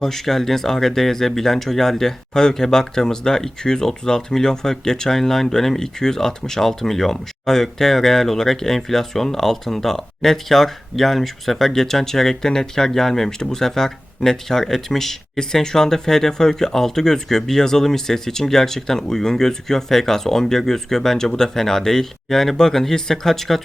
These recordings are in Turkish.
Hoş geldiniz. ARDYZ bilanço geldi. FARÖK'e baktığımızda 236 milyon FARÖK geçen aynı dönemi 266 milyonmuş. FARÖK'te reel olarak enflasyonun altında. Net kar gelmiş bu sefer. Geçen çeyrekte net kar gelmemişti. Bu sefer net kar etmiş. Hissenin şu anda FD öykü 6 gözüküyor. Bir yazılım hissesi için gerçekten uygun gözüküyor. FK'sı 11 gözüküyor. Bence bu da fena değil. Yani bakın hisse kaç kat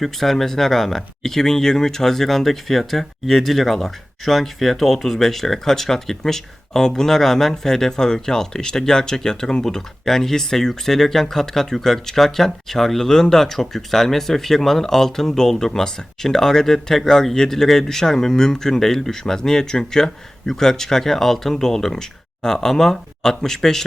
yükselmesine rağmen 2023 Haziran'daki fiyatı 7 liralar. Şu anki fiyatı 35 lira. Kaç kat gitmiş ama buna rağmen FD öykü 6. İşte gerçek yatırım budur. Yani hisse yükselirken kat kat yukarı çıkarken karlılığın da çok yükselmesi ve firmanın altını doldurması. Şimdi ARD tekrar 7 liraya düşer mi? Mümkün değil düşmez. Niye? Çünkü yukarı çıkarken altını doldurmuş. Ha, ama 65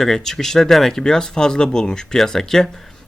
liraya çıkışta demek ki biraz fazla bulmuş piyasa ki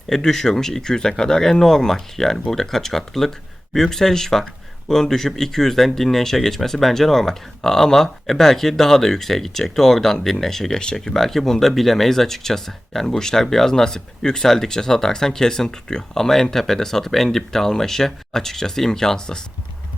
e, düşürmüş 200'e kadar. E normal. Yani burada kaç katlık bir yükseliş var. Bunun düşüp 200'den dinlenişe geçmesi bence normal. Ha, ama e, belki daha da yükseğe gidecekti. Oradan dinlenişe geçecekti. Belki bunu da bilemeyiz açıkçası. Yani bu işler biraz nasip. Yükseldikçe satarsan kesin tutuyor. Ama en tepede satıp en dipte alma işi açıkçası imkansız.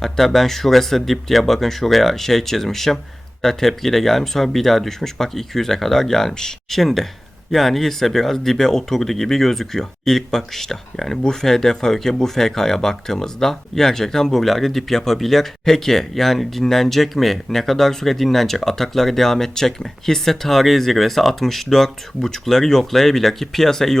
Hatta ben şurası dip diye bakın şuraya şey çizmişim. Da tepki de gelmiş sonra bir daha düşmüş. Bak 200'e kadar gelmiş. Şimdi yani hisse biraz dibe oturdu gibi gözüküyor. İlk bakışta. Yani bu FD FAÖK'e bu FK'ya baktığımızda gerçekten buralarda dip yapabilir. Peki yani dinlenecek mi? Ne kadar süre dinlenecek? Atakları devam edecek mi? Hisse tarihi zirvesi 64.5'ları yoklayabilir ki piyasa iyi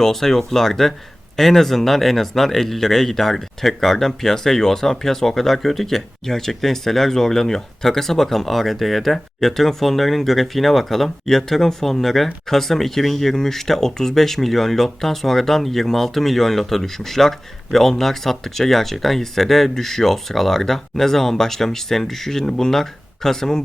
olsa yoklardı. En azından en azından 50 liraya giderdi. Tekrardan piyasa iyi olsa ama piyasa o kadar kötü ki. Gerçekten hisseler zorlanıyor. Takasa bakalım ARD'ye de. Yatırım fonlarının grafiğine bakalım. Yatırım fonları Kasım 2023'te 35 milyon lottan sonradan 26 milyon lota düşmüşler. Ve onlar sattıkça gerçekten hissede düşüyor o sıralarda. Ne zaman başlamış hissenin düşüşü? Şimdi bunlar Kasım'ın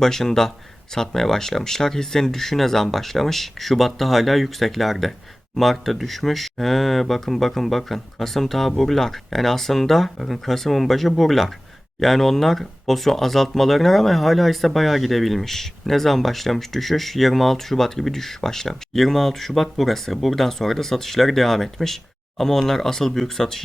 başında satmaya başlamışlar. Hissenin düşüşü ne zaman başlamış? Şubat'ta hala yükseklerde. Mart'ta düşmüş. He, bakın bakın bakın. Kasım ta buralar. Yani aslında bakın Kasım'ın başı buralar. Yani onlar pozisyon azaltmalarına rağmen hala ise bayağı gidebilmiş. Ne zaman başlamış düşüş? 26 Şubat gibi düşüş başlamış. 26 Şubat burası. Buradan sonra da satışları devam etmiş. Ama onlar asıl büyük satış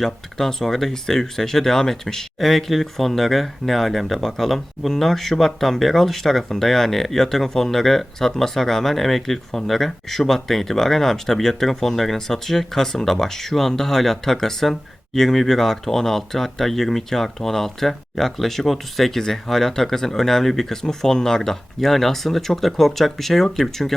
yaptıktan sonra da hisse yükselişe devam etmiş. Emeklilik fonları ne alemde bakalım. Bunlar Şubat'tan beri alış tarafında yani yatırım fonları satmasına rağmen emeklilik fonları Şubat'tan itibaren almış. Tabi yatırım fonlarının satışı Kasım'da baş. Şu anda hala takasın 21 artı 16 hatta 22 artı 16 yaklaşık 38'i. Hala takasın önemli bir kısmı fonlarda. Yani aslında çok da korkacak bir şey yok gibi. Çünkü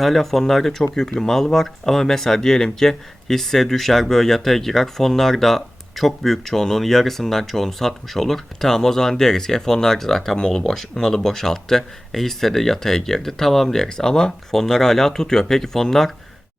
hala fonlarda çok yüklü mal var. Ama mesela diyelim ki hisse düşer böyle yataya girer. Fonlarda çok büyük çoğunluğun yarısından çoğunu satmış olur. Tamam o zaman deriz ki e, fonlar da zaten malı, boş, malı boşalttı. E, hisse de yataya girdi. Tamam deriz ama fonlar hala tutuyor. Peki fonlar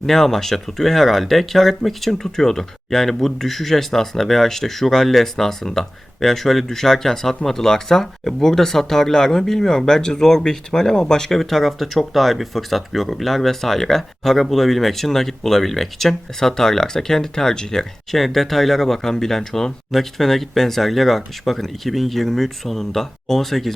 ne amaçla tutuyor? Herhalde kar etmek için tutuyordur. Yani bu düşüş esnasında veya işte şu rally esnasında veya şöyle düşerken satmadılarsa e, burada satarlar mı bilmiyorum. Bence zor bir ihtimal ama başka bir tarafta çok daha iyi bir fırsat görürler vesaire. Para bulabilmek için, nakit bulabilmek için satarlarsa kendi tercihleri. Şimdi detaylara bakan bilançonun nakit ve nakit benzerleri artmış. Bakın 2023 sonunda 18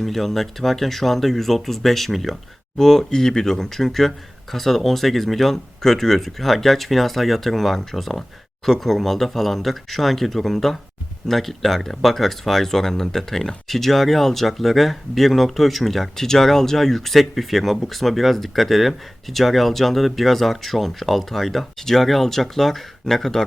milyon nakit varken şu anda 135 milyon. Bu iyi bir durum çünkü kasada 18 milyon kötü gözüküyor. Ha gerçi finansal yatırım varmış o zaman. Kur korumalıda falandır. Şu anki durumda nakitlerde. Bakarız faiz oranının detayına. Ticari alacakları 1.3 milyar. Ticari alacağı yüksek bir firma. Bu kısma biraz dikkat edelim. Ticari alacağında da biraz artış olmuş 6 ayda. Ticari alacaklar ne kadar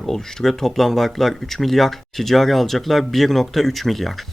oluşturuyor? Toplam varlıklar 3 milyar. Ticari alacaklar 1.3 milyar.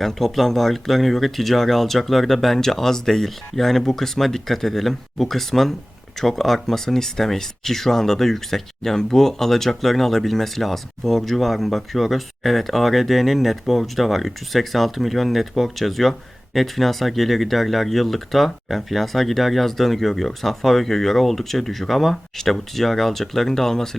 Yani toplam varlıklarına göre ticari alacakları da bence az değil. Yani bu kısma dikkat edelim. Bu kısmın çok artmasını istemeyiz. Ki şu anda da yüksek. Yani bu alacaklarını alabilmesi lazım. Borcu var mı bakıyoruz. Evet ARD'nin net borcu da var. 386 milyon net borç yazıyor. Net finansal gelir giderler yıllıkta ben finansal gider yazdığını görüyoruz. Ha FAVÖK'e göre oldukça düşük ama işte bu ticari alacakların da alması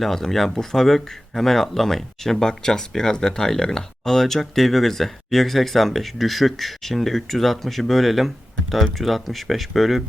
lazım. Yani bu FAVÖK hemen atlamayın. Şimdi bakacağız biraz detaylarına. Alacak devir hızı 1.85 düşük. Şimdi 360'ı bölelim. Hatta 365 bölü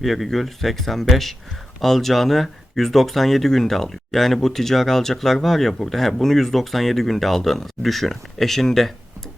1,85 alacağını 197 günde alıyor. Yani bu ticari alacaklar var ya burada. He, bunu 197 günde aldığınız düşünün. E şimdi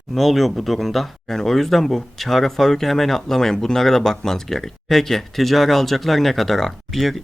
ne oluyor bu durumda? Yani o yüzden bu kâra farkı hemen atlamayın. Bunlara da bakmanız gerek. Peki ticari alacaklar ne kadar art? 1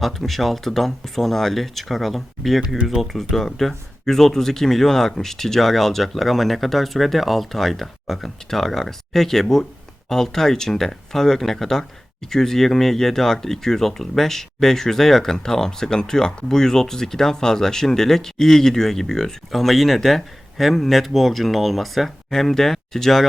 266'dan bu son hali çıkaralım. 1 134'ü 132 milyon artmış ticari alacaklar ama ne kadar sürede? 6 ayda. Bakın iki tarih arası. Peki bu 6 ay içinde fark ne kadar? 227 artı 235 500'e yakın. Tamam sıkıntı yok. Bu 132'den fazla şimdilik iyi gidiyor gibi gözüküyor. Ama yine de hem net borcunun olması hem de ticari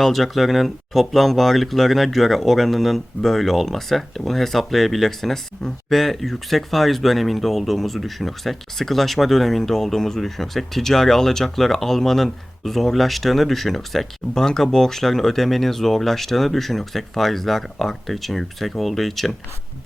alacaklarının toplam varlıklarına göre oranının böyle olması. Bunu hesaplayabilirsiniz. Ve yüksek faiz döneminde olduğumuzu düşünürsek, sıkılaşma döneminde olduğumuzu düşünürsek, ticari alacakları almanın zorlaştığını düşünürsek, banka borçlarını ödemenin zorlaştığını düşünürsek faizler arttığı için, yüksek olduğu için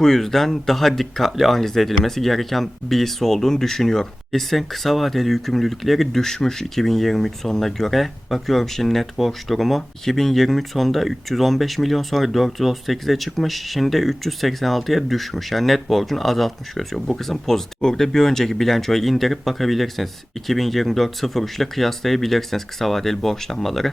bu yüzden daha dikkatli analiz edilmesi gereken bir hisse olduğunu düşünüyorum. Hissenin kısa vadeli yükümlülükleri düşmüş 2023 sonuna göre. Bakıyorum şimdi net borç durumu. 2023 sonunda 315 milyon sonra 438'e çıkmış. Şimdi 386'ya düşmüş. Yani net borcunu azaltmış gözüküyor. Bu kısım pozitif. Burada bir önceki bilançoyu indirip bakabilirsiniz. 2024 03 ile kıyaslayabilirsiniz kısa vadeli borçlanmaları.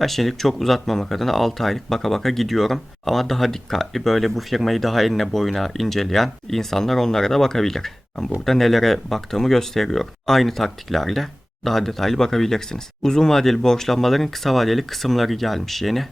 Ben şimdilik çok uzatmamak adına 6 aylık baka baka gidiyorum. Ama daha dikkatli böyle bu firmayı daha enine boyuna inceleyen insanlar onlara da bakabilir. Ben burada nelere baktığımı gösteriyorum. Aynı taktiklerle daha detaylı bakabilirsiniz. Uzun vadeli borçlanmaların kısa vadeli kısımları gelmiş yeni.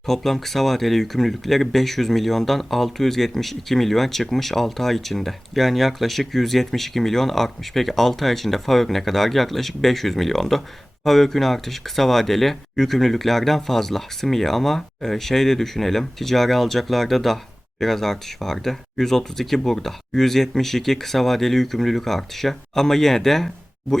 Toplam kısa vadeli yükümlülükleri 500 milyondan 672 milyon çıkmış 6 ay içinde. Yani yaklaşık 172 milyon artmış. Peki 6 ay içinde FAVÖK ne kadar? Yaklaşık 500 milyondu. FAVÖK'ün artışı kısa vadeli yükümlülüklerden fazla. Kısım ama e, şey de düşünelim. Ticari alacaklarda da biraz artış vardı. 132 burada. 172 kısa vadeli yükümlülük artışı. Ama yine de bu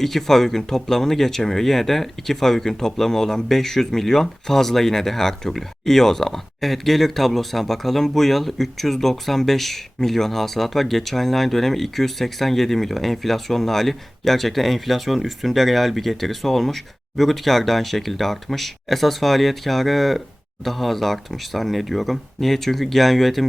iki FAVÖK'ün toplamını geçemiyor. Yine de iki FAVÖK'ün toplamı olan 500 milyon fazla yine de her türlü. İyi o zaman. Evet gelir tablosuna bakalım. Bu yıl 395 milyon hasılat var. Geçen yıl dönemi 287 milyon. Enflasyonlu hali gerçekten enflasyonun üstünde reel bir getirisi olmuş. Brüt kar da aynı şekilde artmış. Esas faaliyet karı daha az artmış zannediyorum. Niye? Çünkü gen yönetim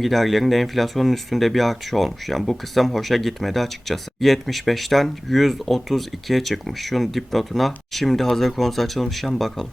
giderlerinde enflasyonun üstünde bir artış olmuş. Yani bu kısım hoşa gitmedi açıkçası. 75'ten 132'ye çıkmış. Şunun dipnotuna şimdi hazır konusu açılmışken bakalım.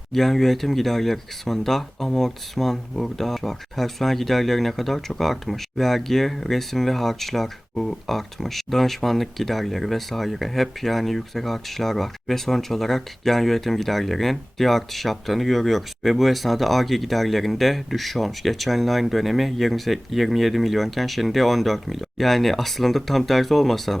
Gen yönetim giderleri kısmında amortisman burada var. Personel giderleri ne kadar çok artmış. Vergi, resim ve harçlar bu artmış. Danışmanlık giderleri vesaire hep yani yüksek artışlar var. Ve sonuç olarak gen yönetim giderlerinin diğer artış yaptığını görüyoruz. Ve bu esnada ARGE giderlerinde düşüş olmuş. Geçen yıl dönemi 28, 27 milyonken şimdi 14 milyon. Yani aslında tam tersi olmasa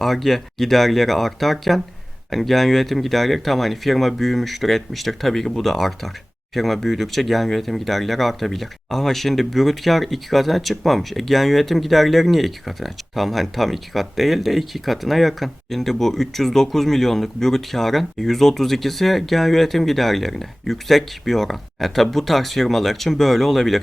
ARGE giderleri artarken Hani gen yönetim giderleri tam hani firma büyümüştür etmiştir tabii ki bu da artar. Firma büyüdükçe gen yönetim giderleri artabilir. Ama şimdi brüt kar iki katına çıkmamış. E gen yönetim giderleri niye iki katına çıktı? Tam hani tam iki kat değil de iki katına yakın. Şimdi bu 309 milyonluk brüt karın 132'si gen yönetim giderlerine. Yüksek bir oran. Yani tabi bu tarz firmalar için böyle olabilir.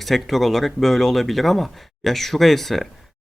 Sektör olarak böyle olabilir ama ya şurası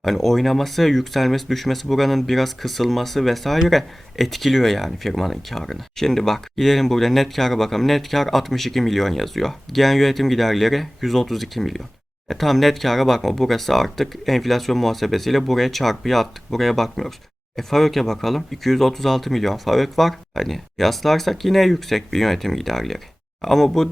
Hani oynaması, yükselmesi, düşmesi buranın biraz kısılması vesaire etkiliyor yani firmanın karını. Şimdi bak gidelim burada net kara bakalım. Net kar 62 milyon yazıyor. Gen yönetim giderleri 132 milyon. E tam net kara bakma. Burası artık enflasyon muhasebesiyle buraya çarpıya attık. Buraya bakmıyoruz. E FAVÖK'e bakalım. 236 milyon FAVÖK var. Hani yaslarsak yine yüksek bir yönetim giderleri. Ama bu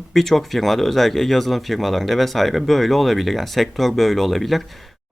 birçok firmada özellikle yazılım firmalarında vesaire böyle olabilir. Yani sektör böyle olabilir.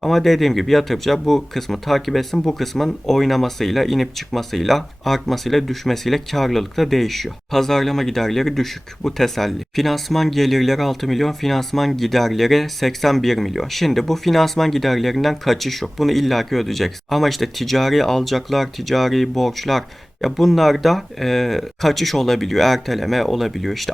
Ama dediğim gibi yatırımcı bu kısmı takip etsin. Bu kısmın oynamasıyla, inip çıkmasıyla, artmasıyla, düşmesiyle karlılık da değişiyor. Pazarlama giderleri düşük. Bu teselli. Finansman gelirleri 6 milyon, finansman giderleri 81 milyon. Şimdi bu finansman giderlerinden kaçış yok. Bunu illaki ödeyeceksin. Ama işte ticari alacaklar, ticari borçlar, ya bunlarda e, kaçış olabiliyor, erteleme olabiliyor. İşte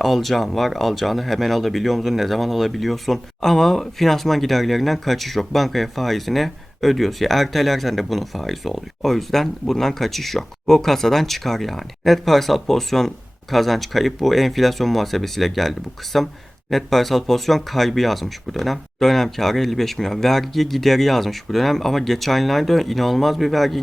alacağın var, alacağını hemen alabiliyor musun, ne zaman alabiliyorsun. Ama finansman giderlerinden kaçış yok. Bankaya faizini ödüyorsun. Ya ertelersen de bunun faizi oluyor. O yüzden bundan kaçış yok. Bu kasadan çıkar yani. Net parasal pozisyon kazanç kayıp bu enflasyon muhasebesiyle geldi bu kısım. Net parasal pozisyon kaybı yazmış bu dönem. Dönem karı 55 milyon. Vergi gideri yazmış bu dönem ama geçen aynı dönem inanılmaz bir vergi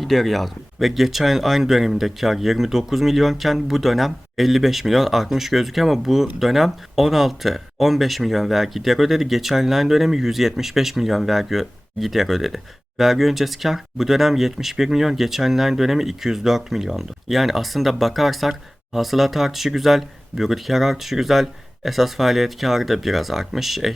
gideri yazmış. Ve geçen aynı döneminde kar 29 milyonken bu dönem 55 milyon artmış gözüküyor ama bu dönem 16-15 milyon vergi gideri ödedi. Geçen aynı dönemi 175 milyon vergi gideri ödedi. Vergi öncesi kar bu dönem 71 milyon, geçen yıl aynı dönemi 204 milyondu. Yani aslında bakarsak hasılat artışı güzel, brüt kar artışı güzel, Esas faaliyet karı da biraz artmış. E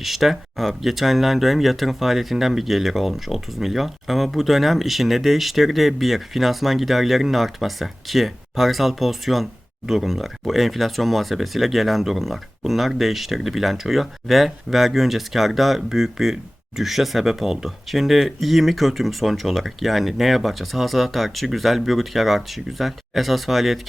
işte geçen yılların dönem yatırım faaliyetinden bir gelir olmuş 30 milyon. Ama bu dönem işi ne değiştirdi? Bir, finansman giderlerinin artması. ki parasal pozisyon durumları. Bu enflasyon muhasebesiyle gelen durumlar. Bunlar değiştirdi bilançoyu ve vergi öncesi karda büyük bir düşüşe sebep oldu. Şimdi iyi mi kötü mü sonuç olarak? Yani neye bakacağız? Hasılat artışı güzel, brüt kar artışı güzel, esas faaliyet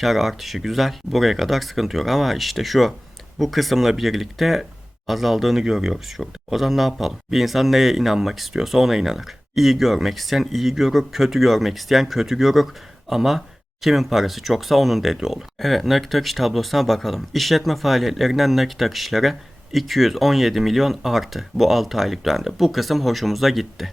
kar artışı güzel. Buraya kadar sıkıntı yok ama işte şu bu kısımla birlikte azaldığını görüyoruz şurada. O zaman ne yapalım? Bir insan neye inanmak istiyorsa ona inanır. İyi görmek isteyen iyi görür, kötü görmek isteyen kötü görür ama kimin parası çoksa onun dediği olur. Evet nakit akış tablosuna bakalım. İşletme faaliyetlerinden nakit akışları 217 milyon artı bu 6 aylık dönemde. Bu kısım hoşumuza gitti.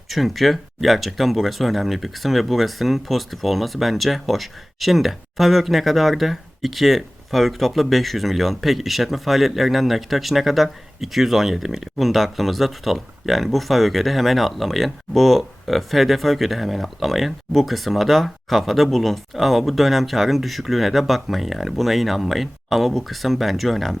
Çünkü gerçekten burası önemli bir kısım ve burasının pozitif olması bence hoş. Şimdi Favök ne kadardı? 2 Favök topla 500 milyon. Peki işletme faaliyetlerinden nakit akışı ne kadar? 217 milyon. Bunu da aklımızda tutalım. Yani bu Favök'e de hemen atlamayın. Bu e, FD Favök'e de hemen atlamayın. Bu kısma da kafada bulunsun. Ama bu dönem karın düşüklüğüne de bakmayın yani. Buna inanmayın. Ama bu kısım bence önemli.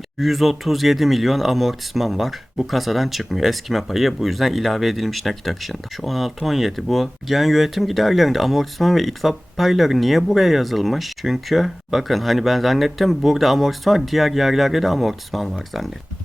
137 milyon amortisman var. Bu kasadan çıkmıyor. Eskime payı bu yüzden ilave edilmiş nakit akışında. Şu 16-17 bu. Gen yönetim giderlerinde amortisman ve itfak payları niye buraya yazılmış? Çünkü bakın hani ben zannettim burada amortisman diğer yerlerde de amortisman var zannettim.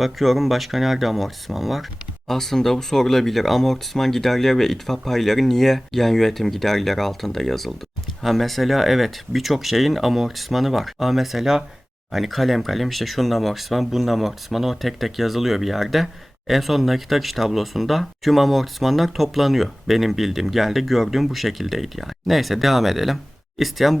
Bakıyorum başka nerede amortisman var? Aslında bu sorulabilir. Amortisman giderleri ve itfak payları niye gen yönetim giderleri altında yazıldı? Ha mesela evet birçok şeyin amortismanı var. Ama mesela hani kalem kalem işte şunun amortismanı bunun amortismanı o tek tek yazılıyor bir yerde. En son nakit akış tablosunda tüm amortismanlar toplanıyor. Benim bildiğim geldi gördüğüm bu şekildeydi yani. Neyse devam edelim. İsteyen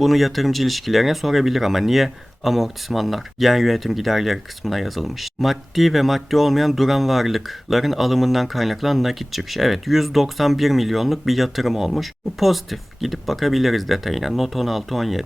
bunu yatırımcı ilişkilerine sorabilir ama niye amortismanlar gen yönetim giderleri kısmına yazılmış? Maddi ve maddi olmayan duran varlıkların alımından kaynaklanan nakit çıkışı. Evet 191 milyonluk bir yatırım olmuş. Bu pozitif. Gidip bakabiliriz detayına. Not 16-17.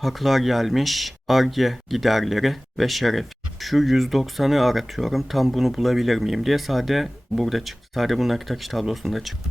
Haklar gelmiş. Arge giderleri ve şeref. Şu 190'ı aratıyorum. Tam bunu bulabilir miyim diye sade burada çıktı. Sade bu nakit akış tablosunda çıktı.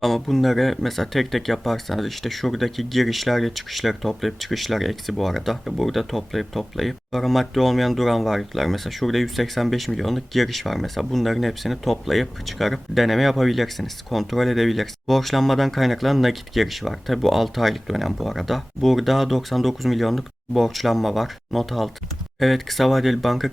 Ama bunları mesela tek tek yaparsanız işte şuradaki girişlerle çıkışları toplayıp çıkışlar eksi bu arada. Burada toplayıp toplayıp sonra maddi olmayan duran varlıklar mesela şurada 185 milyonluk giriş var mesela bunların hepsini toplayıp çıkarıp deneme yapabilirsiniz. Kontrol edebilirsiniz. Borçlanmadan kaynaklanan nakit girişi var. Tabi bu 6 aylık dönem bu arada. Burada 99 milyonluk borçlanma var. Not 6. Evet kısa vadeli banka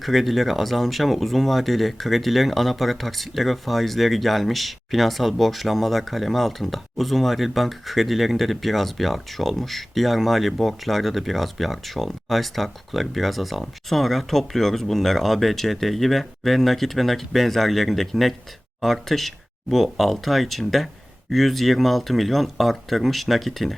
kredileri azalmış ama uzun vadeli kredilerin ana para taksitleri ve faizleri gelmiş. Finansal borçlanmalar kalemi altında. Uzun vadeli banka kredilerinde de biraz bir artış olmuş. Diğer mali borçlarda da biraz bir artış olmuş. Faiz tahakkukları biraz azalmış. Sonra topluyoruz bunları ABCD'yi ve ve nakit ve nakit benzerlerindeki net artış bu 6 ay içinde 126 milyon arttırmış nakitini.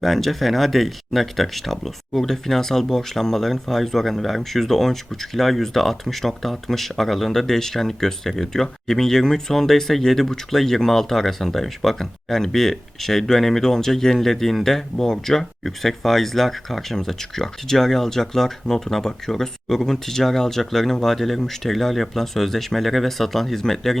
Bence fena değil nakit akış tablosu. Burada finansal borçlanmaların faiz oranı vermiş %13,5 ila %60.60 aralığında değişkenlik gösteriyor diyor. 2023 sonunda ise 7,5 ile 26 arasındaymış. Bakın yani bir şey dönemi de olunca yenilediğinde borcu yüksek faizler karşımıza çıkıyor. Ticari alacaklar notuna bakıyoruz. Grubun ticari alacaklarının vadeleri müşterilerle yapılan sözleşmelere ve satılan hizmetlerin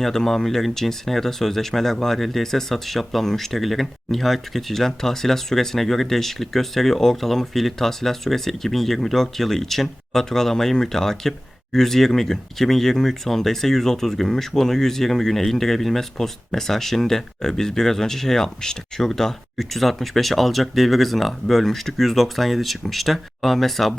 ya da mamullerin cinsine ya da sözleşmeler vadeli değilse satış yapılan müşterilerin nihayet tüketicilen tahsilat süresine göre değişiklik gösteriyor. Ortalama fiili tahsilat süresi 2024 yılı için faturalamayı müteakip 120 gün. 2023 sonunda ise 130 günmüş. Bunu 120 güne indirebilmesi pozitif. Mesela şimdi e, biz biraz önce şey yapmıştık. Şurada 365'i alacak devir hızına bölmüştük. 197 çıkmıştı. Ama mesela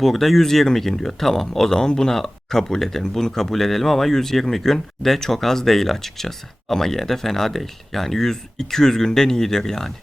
burada 120 gün diyor. Tamam o zaman buna kabul edelim. Bunu kabul edelim ama 120 gün de çok az değil açıkçası. Ama yine de fena değil. Yani 100 200 günden iyidir yani.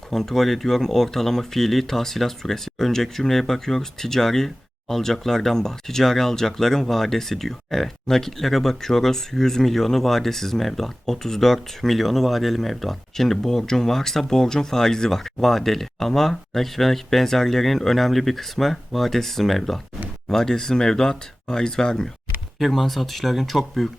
Kontrol ediyorum ortalama fiili tahsilat süresi. Önceki cümleye bakıyoruz. Ticari alacaklardan bahs. Ticari alacakların vadesi diyor. Evet. Nakitlere bakıyoruz. 100 milyonu vadesiz mevduat. 34 milyonu vadeli mevduat. Şimdi borcun varsa borcun faizi var. Vadeli. Ama nakit ve nakit benzerlerinin önemli bir kısmı vadesiz mevduat. Vadesiz mevduat faiz vermiyor. Firman satışlarının çok büyük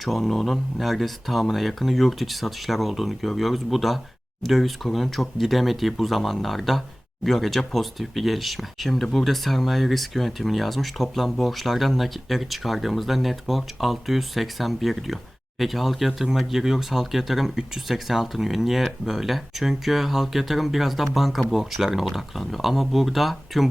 çoğunluğunun neredeyse tamamına yakını yurt içi satışlar olduğunu görüyoruz. Bu da döviz kurunun çok gidemediği bu zamanlarda görece pozitif bir gelişme. Şimdi burada sermaye risk yönetimini yazmış. Toplam borçlardan nakitleri çıkardığımızda net borç 681 diyor. Peki halk yatırıma giriyoruz. Halk yatırım 386 diyor. Niye böyle? Çünkü halk yatırım biraz da banka borçlarına odaklanıyor. Ama burada tüm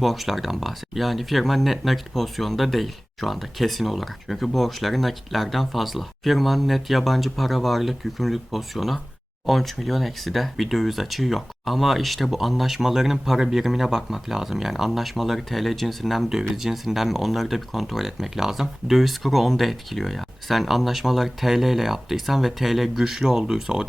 borçlardan bahsediyor. Yani firma net nakit pozisyonda değil şu anda kesin olarak. Çünkü borçları nakitlerden fazla. Firmanın net yabancı para varlık yükümlülük pozisyonu 13 milyon eksi de bir döviz açığı yok. Ama işte bu anlaşmalarının para birimine bakmak lazım. Yani anlaşmaları TL cinsinden mi döviz cinsinden mi onları da bir kontrol etmek lazım. Döviz kuru onu da etkiliyor yani. Sen anlaşmaları TL ile yaptıysan ve TL güçlü olduysa o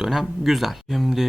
dönem güzel. Şimdi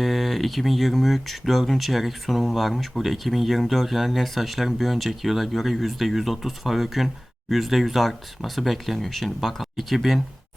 2023 4. çeyrek sunumu varmış. Burada 2024 yılı net satışların bir önceki yıla göre %130 FAVÖK'ün %100 artması bekleniyor. Şimdi bakalım.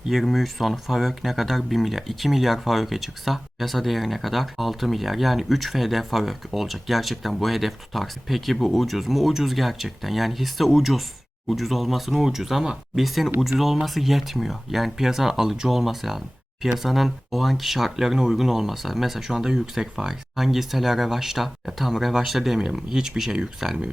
2023 sonu FAVÖK ne kadar? 1 milyar. 2 milyar FAVÖK'e çıksa yasa değeri ne kadar? 6 milyar. Yani 3 FD FAVÖK olacak. Gerçekten bu hedef tutarsa. Peki bu ucuz mu? Ucuz gerçekten. Yani hisse ucuz. Ucuz olmasına ucuz ama bizlerin ucuz olması yetmiyor. Yani piyasanın alıcı olması lazım. Piyasanın o anki şartlarına uygun olması. Mesela şu anda yüksek faiz. Hangi hisseler revaçta? Ya tam revaçta demiyorum. Hiçbir şey yükselmiyor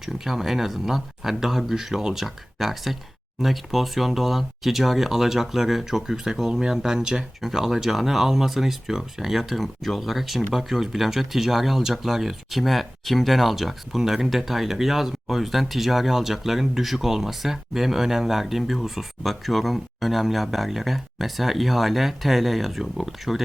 çünkü ama en azından hani daha güçlü olacak dersek nakit pozisyonda olan ticari alacakları çok yüksek olmayan bence. Çünkü alacağını almasını istiyoruz. Yani yatırımcı olarak şimdi bakıyoruz bilançoya ticari alacaklar yazıyor. Kime, kimden alacaksın? Bunların detayları yazmıyor. O yüzden ticari alacakların düşük olması benim önem verdiğim bir husus. Bakıyorum önemli haberlere. Mesela ihale TL yazıyor burada. Şurada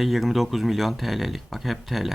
29 milyon TL'lik. Bak hep TL.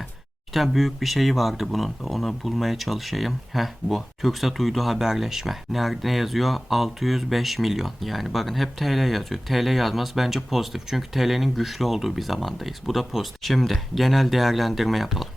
Bir tane büyük bir şeyi vardı bunun. Onu bulmaya çalışayım. Heh bu. Türksat uydu haberleşme. Nerede ne yazıyor? 605 milyon. Yani bakın hep TL yazıyor. TL yazması bence pozitif. Çünkü TL'nin güçlü olduğu bir zamandayız. Bu da pozitif. Şimdi genel değerlendirme yapalım.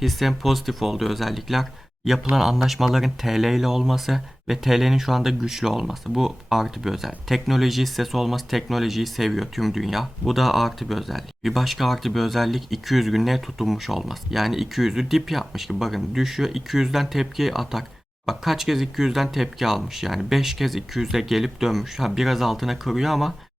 Hissenin pozitif olduğu özellikler yapılan anlaşmaların TL ile olması ve TL'nin şu anda güçlü olması. Bu artı bir özellik. Teknoloji hissesi olması teknolojiyi seviyor tüm dünya. Bu da artı bir özellik. Bir başka artı bir özellik 200 günlüğe tutunmuş olması. Yani 200'ü dip yapmış gibi bakın düşüyor 200'den tepki atak. Bak kaç kez 200'den tepki almış yani 5 kez 200'e gelip dönmüş. Ha biraz altına kırıyor ama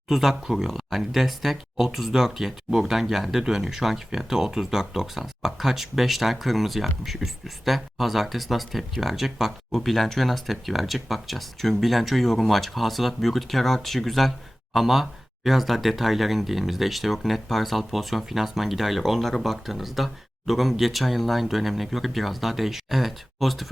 tuzak kuruyorlar. Hani destek 34.70 buradan geldi dönüyor. Şu anki fiyatı 34.90. Bak kaç 5 tane kırmızı yakmış üst üste. Pazartesi nasıl tepki verecek? Bak bu bilançoya nasıl tepki verecek bakacağız. Çünkü bilanço yorumu açık. Hasılat brüt kar artışı güzel ama biraz daha detaylara indiğimizde işte yok net parasal pozisyon finansman giderleri onlara baktığınızda Durum geçen yılın aynı dönemine göre biraz daha değişiyor. Evet pozitif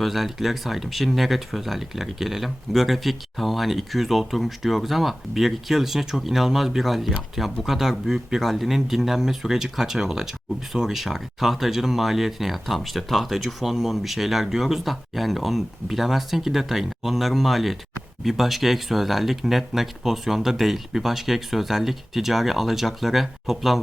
özellikleri saydım. Şimdi negatif özellikleri gelelim. Grafik tamam hani 200 oturmuş diyoruz ama 1-2 yıl içinde çok inanılmaz bir rally yaptı. Yani bu kadar büyük bir rally'nin dinlenme süreci kaç ay olacak? Bu bir soru işareti. Tahtacının maliyetine ya tamam işte tahtacı fon mon bir şeyler diyoruz da yani onu bilemezsin ki detayını. Fonların maliyeti. Bir başka eksi özellik net nakit pozisyonda değil. Bir başka eksi özellik ticari alacakları toplam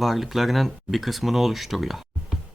varlıklarının bir kısmını oluşturuyor.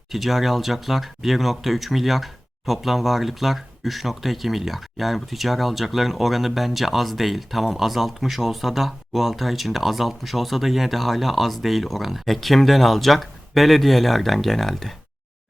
Ticari alacaklar 1.3 milyar, toplam varlıklar 3.2 milyar. Yani bu ticari alacakların oranı bence az değil. Tamam azaltmış olsa da bu 6 ay içinde azaltmış olsa da yine de hala az değil oranı. E kimden alacak? Belediyelerden genelde.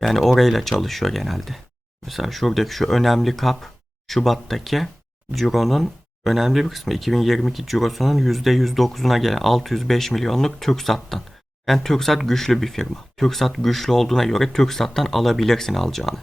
Yani orayla çalışıyor genelde. Mesela şuradaki şu önemli kap Şubat'taki Ciro'nun önemli bir kısmı 2022 Ciro'sunun %109'una gelen 605 milyonluk TürkSat'tan. Yani TürkSat güçlü bir firma. TürkSat güçlü olduğuna göre TürkSat'tan alabilirsin alacağını.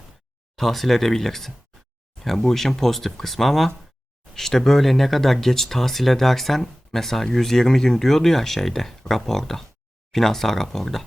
Tahsil edebilirsin. Yani bu işin pozitif kısmı ama işte böyle ne kadar geç tahsil edersen mesela 120 gün diyordu ya şeyde raporda. Finansal raporda.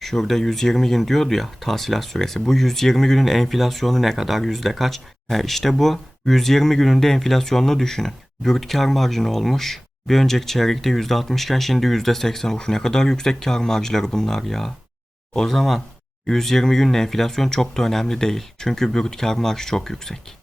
Şurada 120 gün diyordu ya tahsilat süresi. Bu 120 günün enflasyonu ne kadar yüzde kaç? He işte bu 120 gününde enflasyonunu düşünün. Brüt kar marjını olmuş. Bir önceki çeyrekte %60 iken şimdi %80. Uf ne kadar yüksek kar marjları bunlar ya. O zaman 120 günün enflasyon çok da önemli değil. Çünkü brüt kar marjı çok yüksek.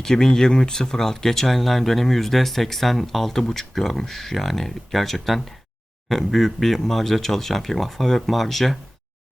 2023-06 geçen yılın dönemi %86,5 görmüş. Yani gerçekten büyük bir marjda çalışan firma. Fabrik marjı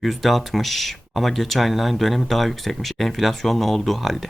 %60 ama geçen yılın dönemi daha yüksekmiş enflasyonla olduğu halde.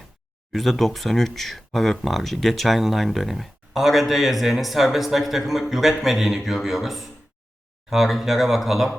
%93 fabrik marjı geçen aynı dönemi. ARDYZ'nin serbest nakit akımı üretmediğini görüyoruz. Tarihlere bakalım.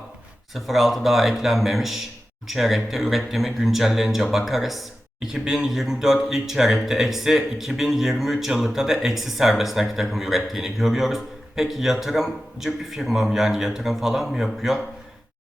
06 daha eklenmemiş. Bu çeyrekte ürettiğimi güncellenince bakarız. 2024 ilk çeyrekte eksi, 2023 yıllıkta da eksi serbest nakit akımı ürettiğini görüyoruz. Peki yatırımcı bir firma mı yani yatırım falan mı yapıyor?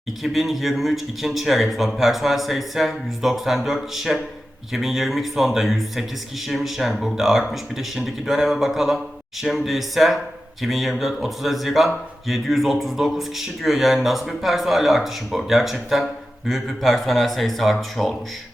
2023 ikinci çeyrek son personel sayısı 194 kişi. 2022 sonunda 108 kişiymiş yani burada artmış. Bir de şimdiki döneme bakalım. Şimdi ise 2024 30 Haziran 739 kişi diyor. Yani nasıl bir personel artışı bu? Gerçekten büyük bir personel sayısı artışı olmuş.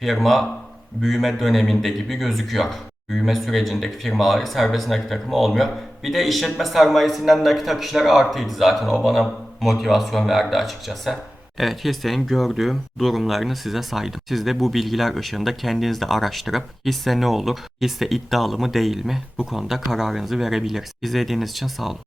Firma büyüme döneminde gibi gözüküyor. Büyüme sürecindeki firmaları serbest nakit akımı olmuyor. Bir de işletme sermayesinden nakit akışları artıydı zaten. O bana motivasyon verdi açıkçası. Evet hissenin gördüğüm durumlarını size saydım. Siz de bu bilgiler ışığında kendiniz de araştırıp hisse ne olur, hisse iddialı mı değil mi bu konuda kararınızı verebilirsiniz. İzlediğiniz için sağ olun.